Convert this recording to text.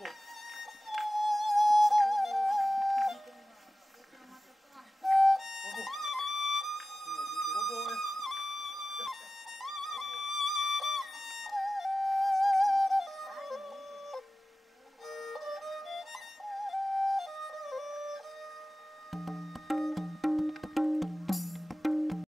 po.